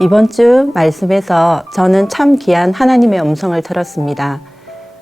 이번 주 말씀에서 저는 참 귀한 하나님의 음성을 들었습니다.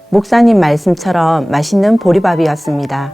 목사님 말씀처럼 맛있는 보리밥이었습니다.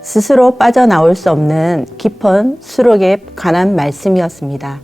스스로 빠져나올 수 없는 깊은 수록에 관한 말씀이었습니다.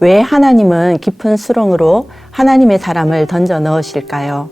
왜 하나님은 깊은 수렁으로 하나님의 사람을 던져 넣으실까요?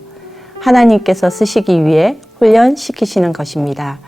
하나님께서 쓰시기 위해 훈련시키시는 것입니다.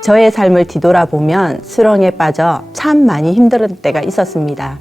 저의 삶을 뒤돌아보면 수렁에 빠져 참 많이 힘들은 때가 있었습니다.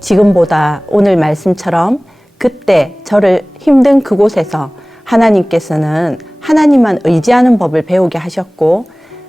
지금보다 오늘 말씀처럼 그때 저를 힘든 그곳에서 하나님께서는 하나님만 의지하는 법을 배우게 하셨고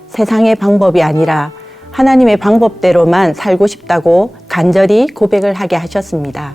세상의 방법이 아니라 하나님의 방법대로만 살고 싶다고 간절히 고백을 하게 하셨습니다.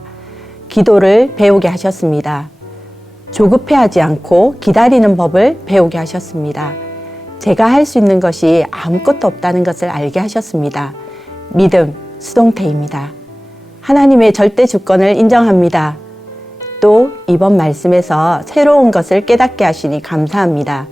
기도를 배우게 하셨습니다. 조급해하지 않고 기다리는 법을 배우게 하셨습니다. 제가 할 수 있는 것이 아무것도 없다는 것을 알게 하셨습니다. 믿음, 수동태입니다. 하나님의 절대 주권을 인정합니다. 또 이번 말씀에서 새로운 것을 깨닫게 하시니 감사합니다.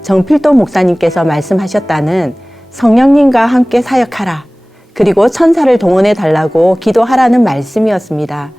정필도 목사님께서 말씀하셨다는 성령님과 함께 사역하라. 그리고 천사를 동원해 달라고 기도하라는 말씀이었습니다.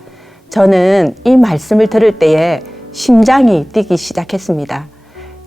저는 이 말씀을 들을 때에 심장이 뛰기 시작했습니다.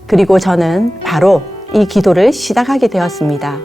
그리고 저는 바로 이 기도를 시작하게 되었습니다.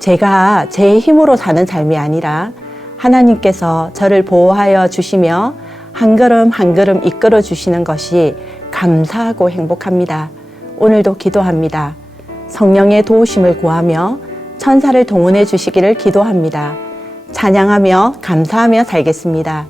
제가 제 힘으로 사는 삶이 아니라 하나님께서 저를 보호하여 주시며 한 걸음 한 걸음 이끌어 주시는 것이 감사하고 행복합니다. 오늘도 기도합니다. 성령의 도우심을 구하며 천사를 동원해 주시기를 기도합니다. 찬양하며 감사하며 살겠습니다.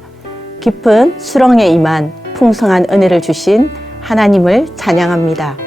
깊은 수렁에 임한 풍성한 은혜를 주신 하나님을 찬양합니다.